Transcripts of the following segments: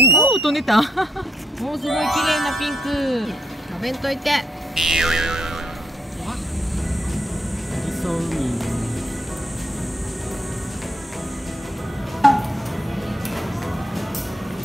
おお飛んでたおーすごい綺麗なピンク。食べんといて。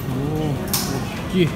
おお大きい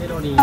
ペロリン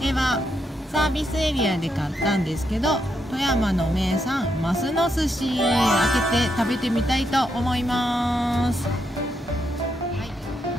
ではサービスエリアで買ったんですけど富山の名産マスの寿司開けて食べてみたいと思います。は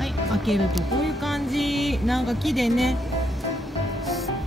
い、はい、開けるとこういう感じ。なんか木でね。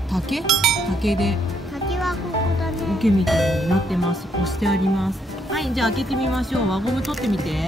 竹？竹で。滝はここだね。桶みたいになってます。押してあります。はいじゃあ開けてみましょう。輪ゴム取ってみて。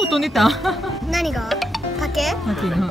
おお飛んでた。何が？竹？竹が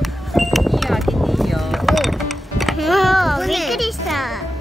もうびっくりした。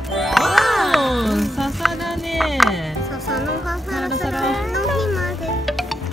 おー笹だね。笹の葉サラサラの日まで。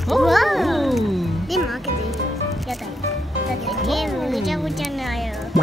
おわーでも開けていい？やだ。よだってゲームぐちゃぐちゃなよおー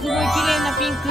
すごい綺麗なピンク。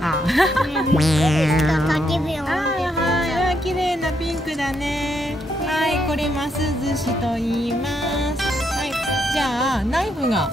あ。焚き火を。あーはい綺麗なピンクだねはいこれます寿司と言いますはいじゃあナイフが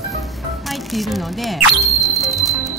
入っているので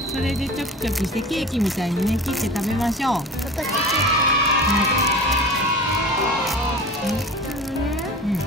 それでチョキチョキしてケーキみたいにね切って食べましょうはいうん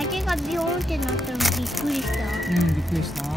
竹がビヨーンってなったのびっくりしたうん、びっくりした。ピ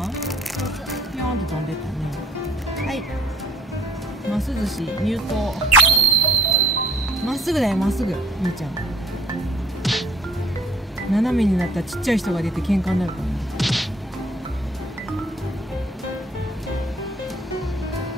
ョーンって飛んでったね。はい。ます寿司入刀。まっすぐだよ、まっすぐ。みーちゃん。斜めになったらちっちゃい人が出て喧嘩になるからね。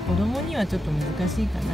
子供にはちょっと難しいかな。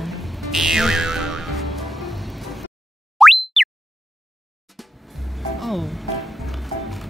おう。は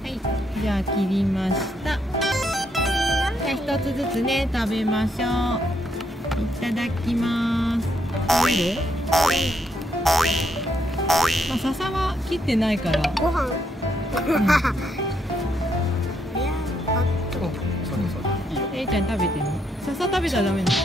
い、じゃあ切りました。じゃあ一つずつね食べましょう。いただきます。まあ笹は切ってないから。ご飯うん、いやあそうそういいよえいちゃん食べてみ。笹食べたらダメなの。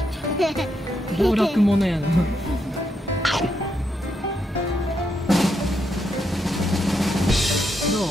暴落者やな。どう？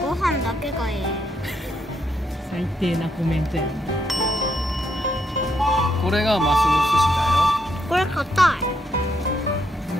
ご飯だけがいい最低なコメントやな。これがマスのこれ硬いま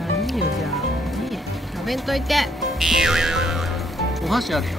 あいいよじゃあ。いいよ食べんといて。お箸あるよ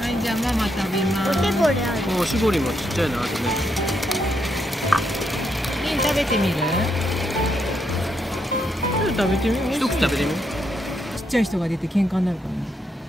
はい、じゃあママ食べます。いおしぼりあるおおしぼりもちっちゃいのあるねリン食べてみる？ちょっと食べてみ。一口食べてみちっちゃい人が出て喧嘩になるからね。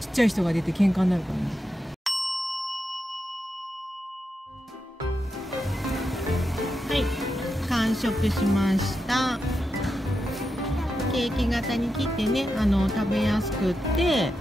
ちっちゃい人が出て喧嘩になるからね。はい、完食しました。ケーキ型に切ってね、あの食べやすくって、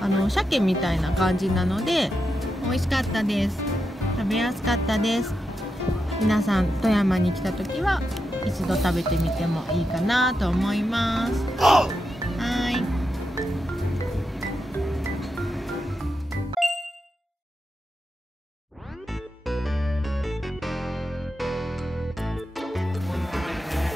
あの鮭みたいな感じなので美味しかったです。食べやすかったです。皆さん富山に来た時は一度食べてみてもいいかなと思います。